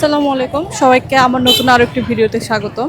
আসসালামু আলাইকুম। সবাইকে আমার নতুন আরও একটি ভিডিওতে স্বাগতম।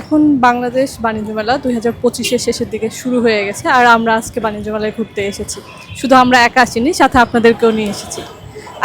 এখন বাংলাদেশ বাণিজ্য মেলা দুই হাজার পঁচিশের শেষের দিকে শুরু হয়ে গেছে আর আমরা আজকে বাণিজ্য মেলায় ঘুরতে এসেছি। শুধু আমরা একা আসিনি, সাথে আপনাদেরকেও নিয়ে এসেছি।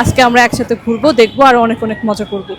আজকে আমরা একসাথে ঘুরবো, দেখব আর অনেক অনেক মজা করব।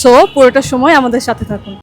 সো পুরোটা সময় আমাদের সাথে থাকুন।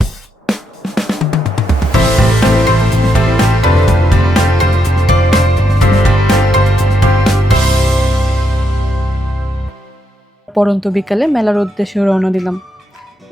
পরন্ত বিকালে মেলার উদ্দেশ্যে রওনা দিলাম।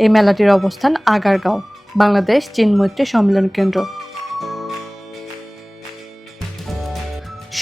এই মেলাটির অবস্থান আগারগাঁও, বাংলাদেশ চীন মৈত্রী সম্মেলন কেন্দ্র।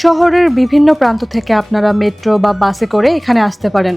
শহরের বিভিন্ন প্রান্ত থেকে আপনারা মেট্রো বা বাসে করে এখানে আসতে পারেন।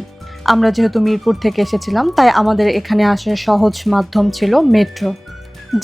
আমরা যেহেতু মিরপুর থেকে এসেছিলাম, তাই আমাদের এখানে আসার সহজ মাধ্যম ছিল মেট্রো।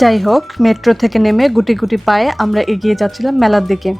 যাই হোক, মেট্রো থেকে নেমে গুটি গুটি পায়ে আমরা এগিয়ে যাচ্ছিলাম মেলার দিকে।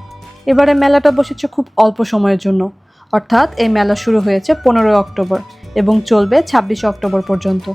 এবারে মেলাটা বসেছে খুব অল্প সময়ের জন্য। অর্থাৎ এই মেলা শুরু হয়েছে পনেরোই অক্টোবর। এবং চলবে ছাব্বিশে অক্টোবর পর্যন্ত।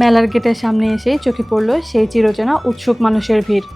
মেলার গেটের সামনে এসেই চোখে পড়ল সেই চিরচেনা উৎসুক মানুষের ভিড়।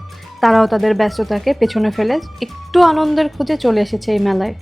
তারাও তাদের ব্যস্ততাকে পেছনে ফেলে একটু আনন্দের খোঁজে চলে এসেছে এই মেলায়।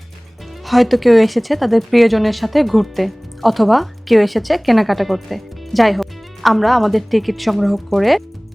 হয়তো কেউ এসেছে তাদের প্রিয়জনের সাথে ঘুরতে, অথবা কেউ এসেছে কেনাকাটা করতে। যাই হোক, আমরা আমাদের টিকিট সংগ্রহ করে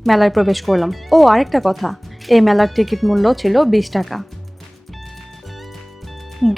মেলায় প্রবেশ করলাম। ও, আরেকটা কথা, এই মেলার টিকিট মূল্য ছিল বিশ টাকা।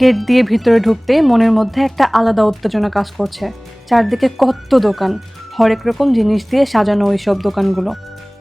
গেট দিয়ে ভিতরে ঢুকতে মনের মধ্যে একটা আলাদা উত্তেজনা কাজ করছে। চারদিকে কত দোকান, হরেক রকম জিনিস দিয়ে সাজানো ওই সব দোকানগুলো।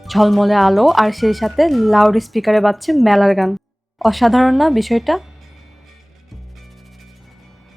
ঝলমলে আলো আর সেই সাথে লাউড স্পিকারে বাজছে মেলার গান। অসাধারণ না বিষয়টা?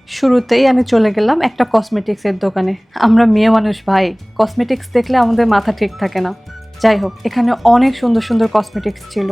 শুরুতেই আমি চলে গেলাম একটা কসমেটিক্সের দোকানে। আমরা মেয়ে মানুষ ভাই কসমেটিক্স দেখলে আমাদের মাথা ঠিক থাকে না। যাই হোক, এখানে অনেক সুন্দর সুন্দর কসমেটিক্স ছিল।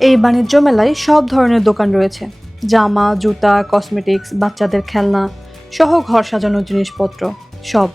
এই বাণিজ্য মেলায় সব ধরনের দোকান রয়েছে। জামা, জুতা কসমেটিক্স বাচ্চাদের খেলনা সহ ঘর সাজানোর জিনিসপত্র, সব।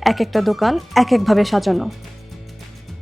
এক একটা দোকান এক একভাবে সাজানো।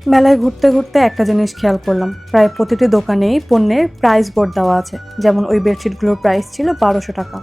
মেলায় ঘুরতে ঘুরতে একটা জিনিস খেয়াল করলাম। প্রায় প্রতিটি দোকানেই পণ্যের প্রাইস বোর্ড দেওয়া আছে। যেমন ওই বেডশিটগুলোর প্রাইস ছিল বারোশো টাকা।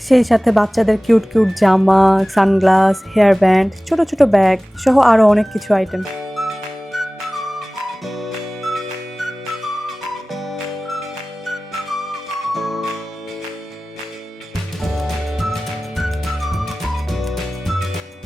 সেই সাথে বাচ্চাদের কিউট কিউট জামা সানগ্লাস হেয়ার ব্যান্ড ছোট ছোট ব্যাগ সহ আরও অনেক কিছু আইটেম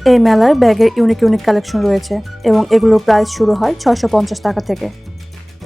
এই মেলার ব্যাগের ইউনিক ইউনিক কালেকশন রয়েছে এবং এগুলোর প্রাইস শুরু হয় ছয়শো পঞ্চাশ টাকা থেকে।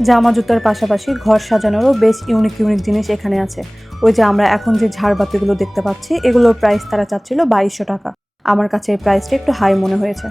জামা জুতার পাশাপাশি ঘর সাজানোরও বেশ ইউনিক ইউনিক জিনিস এখানে আছে। ওই যে আমরা এখন যে ঝাড়বাতিগুলো দেখতে পাচ্ছি, এগুলোর প্রাইস তারা চাচ্ছিল বাইশশো টাকা। আমার কাছে এই প্রাইসটা একটু হাই মনে হয়েছে।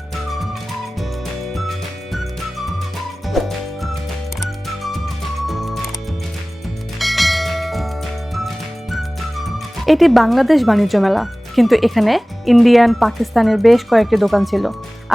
এটি বাংলাদেশ বাণিজ্য মেলা। কিন্তু এখানে ইন্ডিয়ান, পাকিস্তানের বেশ কয়েকটি দোকান ছিল।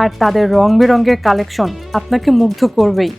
আর তাদের রং বেরঙের কালেকশন আপনাকে মুগ্ধ করবেই।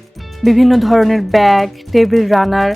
বিভিন্ন ধরনের ব্যাগ, টেবিল রানার,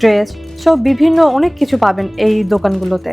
ড্রেস সব বিভিন্ন অনেক কিছু পাবেন এই দোকানগুলোতে।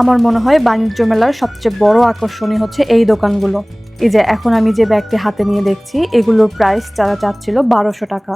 আমার মনে হয় বাণিজ্য মেলার সবচেয়ে বড় আকর্ষণই হচ্ছে এই দোকানগুলো। এই যে এখন আমি যে ব্যাগটি হাতে নিয়ে দেখছি, এগুলোর প্রাইস যারা চাচ্ছিল বারোশো টাকা।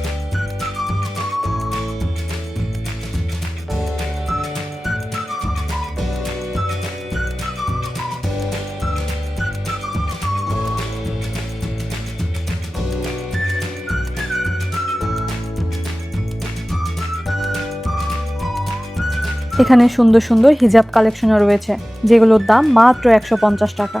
এখানে সুন্দর সুন্দর হিজাব কালেকশনও রয়েছে, যেগুলোর দাম মাত্র একশো পঞ্চাশ টাকা।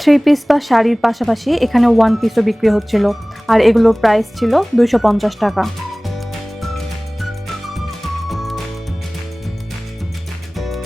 থ্রি পিস বা শাড়ির পাশাপাশি এখানে ওয়ান পিসও বিক্রি হচ্ছিল, আর এগুলোর প্রাইস ছিল দুইশো পঞ্চাশ টাকা।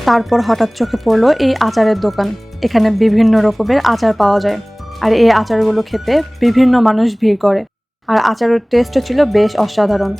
তারপর হঠাৎ চোখে পড়ল এই আচারের দোকান, এখানে বিভিন্ন রকমের আচার পাওয়া যায়। আর এই আচারগুলো খেতে বিভিন্ন মানুষ ভিড় করে। আর আচারের টেস্টও ছিল বেশ অসাধারণ।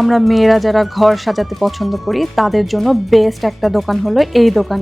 আমরা মেয়েরা যারা ঘর সাজাতে পছন্দ করি, তাদের জন্য বেস্ট একটা দোকান হলো এই দোকান।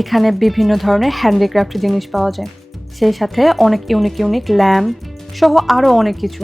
এখানে বিভিন্ন ধরনের হ্যান্ডিক্রাফট জিনিস পাওয়া যায়। সেই সাথে অনেক ইউনিক ইউনিক ল্যাম্প সহ আরও অনেক কিছু।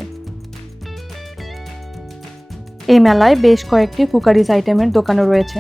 এই মেলায় বেশ কয়েকটি কুকারিজ আইটেমের দোকানও রয়েছে।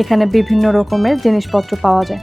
এখানে বিভিন্ন রকমের জিনিসপত্র পাওয়া যায়।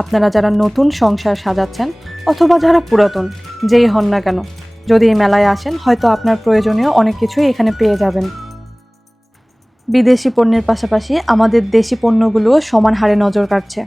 আপনারা যারা নতুন সংসার সাজাচ্ছেন অথবা যারা পুরাতন, যেই হন না কেন, যদি এই মেলায় আসেন, হয়তো আপনার প্রয়োজনীয় অনেক কিছুই এখানে পেয়ে যাবেন। বিদেশি পণ্যের পাশাপাশি আমাদের দেশি পণ্যগুলোও সমান হারে নজর কাটছে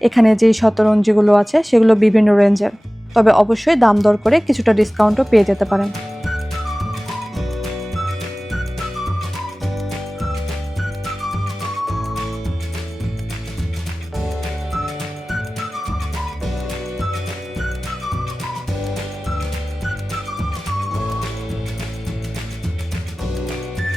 এখানে যেই শতরঞ্জিগুলো আছে, সেগুলো বিভিন্ন রেঞ্জের। তবে অবশ্যই দাম দর করে কিছুটা ডিসকাউন্টও পেয়ে যেতে পারেন।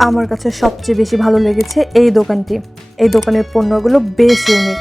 আমার কাছে সবচেয়ে বেশি ভালো লেগেছে এই দোকানটি। এই দোকানের পণ্যগুলো বেশ ইউনিক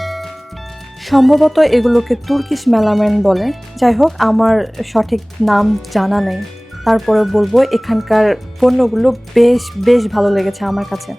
সম্ভবত এগুলোকে তুর্কিশ মেলাম্যান বলে। যাই হোক, আমার সঠিক নাম জানা নেই। তারপরে বলব, এখানকার পণ্যগুলো বেশ বেশ ভালো লেগেছে আমার কাছে।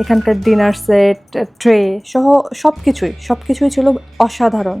এখানকার ডিনার সেট, ট্রে সহ সব কিছুই সব কিছুই ছিল অসাধারণ।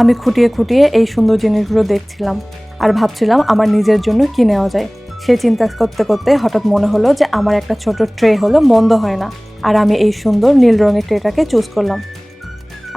আমি খুঁটিয়ে খুঁটিয়ে এই সুন্দর জিনিসগুলো দেখছিলাম আর ভাবছিলাম আমার নিজের জন্য কি নেওয়া যায়। সে চিন্তা করতে করতে হঠাৎ মনে হলো যে আমার একটা ছোট ট্রে হলো মন্দ হয় না আর আমি এই সুন্দর নীল রঙের ট্রেটাকে চুজ করলাম।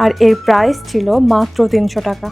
আর এর প্রাইস ছিল মাত্র তিনশো টাকা।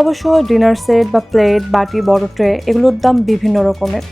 অবশ্য ডিনার সেট বা প্লেট, বাটি, বড় ট্রে এগুলোর দাম বিভিন্ন রকমের।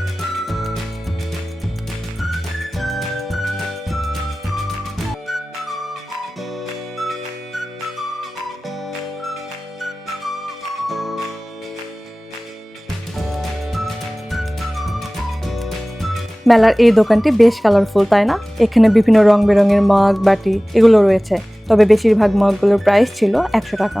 মেলার এই দোকানটি বেশ কালারফুল তাই না? এখানে বিভিন্ন রং বেরঙের মগ, বাটি এগুলো রয়েছে। তবে বেশিরভাগ মগগুলোর প্রাইস ছিল একশো টাকা।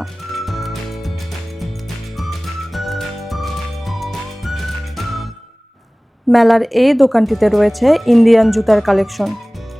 মেলার এই দোকানটিতে রয়েছে ইন্ডিয়ান জুতার কালেকশন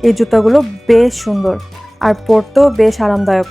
এই জুতাগুলো বেশ সুন্দর আর পরতেও বেশ আরামদায়ক।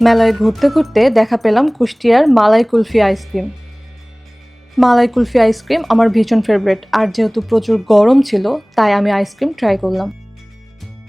মেলায় ঘুরতে ঘুরতে দেখা পেলাম কুষ্টিয়ার malai kulfi ice cream. Malai kulfi ice cream আমার ভীষণ ফেভারিট আর যেহেতু প্রচুর গরম ছিল, তাই আমি আইসক্রিম ট্রাই করলাম।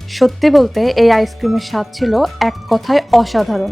সত্যি বলতে, এই আইসক্রিমের স্বাদ ছিল এক কথায় অসাধারণ।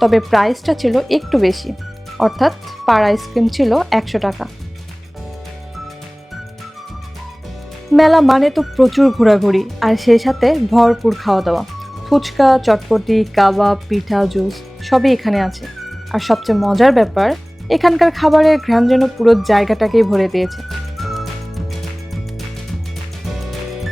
তবে প্রাইসটা ছিল একটু বেশি, অর্থাৎ পার আইসক্রিম ছিল একশো টাকা। মেলা মানে তো প্রচুর ঘোরাঘুরি, আর সেই সাথে ভরপুর খাওয়া দাওয়া ফুচকা, চটপটি, কাবাব, পিঠা, জুস, সবই এখানে আছে। আর সবচেয়ে মজার ব্যাপার, এখানকার খাবারের ঘ্রাম যেন পুরো জায়গাটাকেই ভরে দিয়েছে।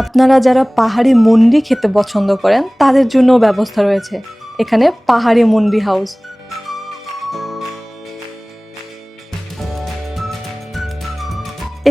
আপনারা যারা পাহাড়ি মুন্ডি খেতে পছন্দ করেন, তাদের জন্য ব্যবস্থা রয়েছে। এখানে পাহাড়ি মুন্ডি হাউস।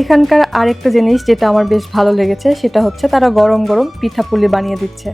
এখানকার আরেকটা জিনিস যেটা আমার বেশ ভালো লেগেছে, সেটা হচ্ছে তারা গরম গরম পিঠাপুলি বানিয়ে দিচ্ছে।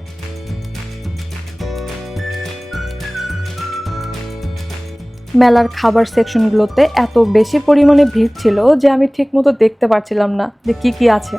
মেলার খাবার সেকশনগুলোতে এত বেশি পরিমাণে ভিড় ছিল যে আমি ঠিকমতো দেখতে পারছিলাম না যে কি কি আছে।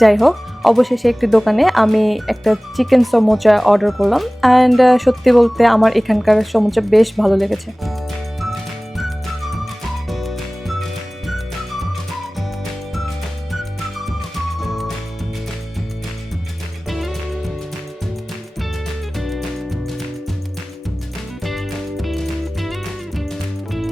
যাই হোক, অবশেষে একটি দোকানে আমি একটা চিকেন সমোচা অর্ডার করলাম। অ্যান্ড সত্যি বলতে আমার এখানকার সমোচা বেশ ভালো লেগেছে।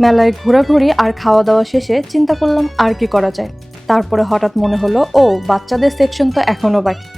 মেলায় ঘোরাঘুরি আর খাওয়া দাওয়া শেষে চিন্তা করলাম আর কি করা যায়। তারপরে হঠাৎ মনে হলো, ও, বাচ্চাদের সেকশন তো এখনও বাকি।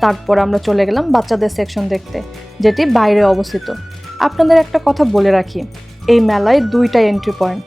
তারপর আমরা চলে গেলাম বাচ্চাদের সেকশন দেখতে, যেটি বাইরে অবস্থিত। আপনাদের একটা কথা বলে রাখি, এই মেলায় দুইটা এন্ট্রি পয়েন্ট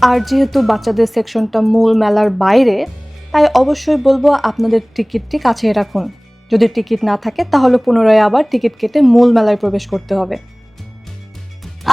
আর যেহেতু বাচ্চাদের সেকশনটা মূল মেলার বাইরে, তাই অবশ্যই বলব আপনাদের টিকিটটি কাছে রাখুন। যদি টিকিট না থাকে, তাহলে পুনরায় আবার টিকিট কেটে মূল মেলায় প্রবেশ করতে হবে।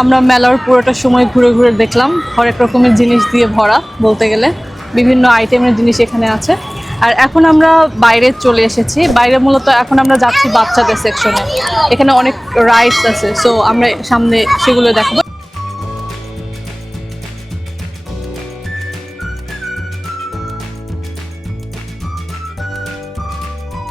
আমরা মেলার পুরোটা সময় ঘুরে ঘুরে দেখলাম। হরেক রকমের জিনিস দিয়ে ভরা বলতে গেলে। বিভিন্ন আইটেমের জিনিস এখানে আছে। আর এখন আমরা বাইরে চলে এসেছি। বাইরে মূলত এখন আমরা যাচ্ছি বাচ্চাদের সেকশনে এখানে অনেক রাইডস আছে। সো আমরা সামনে সেগুলো দেখাবো।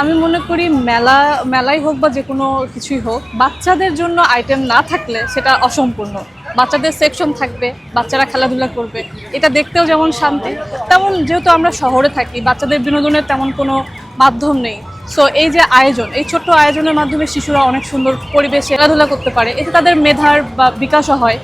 আমি মনে করি মেলা, মেলাই হোক বা যে কোনো কিছুই হোক, বাচ্চাদের জন্য আইটেম না থাকলে সেটা অসম্পূর্ণ। বাচ্চাদের সেকশন থাকবে, বাচ্চারা খেলাধুলা করবে, এটা দেখতেও যেমন শান্তি, তেমন যেহেতু আমরা শহরে থাকি, বাচ্চাদের বিনোদনের তেমন কোনো মাধ্যম নেই। সো এই যে আয়োজন, এই ছোট্ট আয়োজনের মাধ্যমে শিশুরা অনেক সুন্দর পরিবেশে খেলাধুলা করতে পারে, এতে তাদের মেধার বা বিকাশও হয়।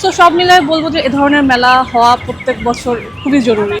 সো সব মিলায় বলব যে এ ধরনের মেলা হওয়া প্রত্যেক বছর খুবই জরুরি।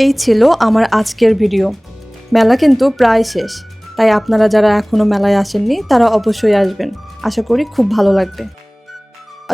এই ছিল আমার আজকের ভিডিও। মেলা কিন্তু প্রায় শেষ, তাই আপনারা যারা এখনও মেলায় আসেননি, তারা অবশ্যই আসবেন। আশা করি খুব ভালো লাগবে।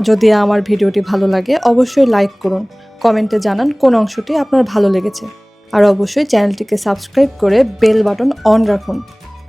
যদি আমার ভিডিওটি ভালো লাগে, অবশ্যই লাইক করুন। কমেন্টে জানান কোন অংশটি আপনার ভালো লেগেছে। আর অবশ্যই চ্যানেলটিকে সাবস্ক্রাইব করে বেল বাটন অন রাখুন,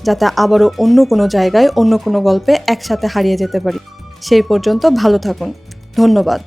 যাতে আবারও অন্য কোনো জায়গায় অন্য কোনো গল্পে একসাথে হারিয়ে যেতে পারি। সেই পর্যন্ত ভালো থাকুন। ধন্যবাদ।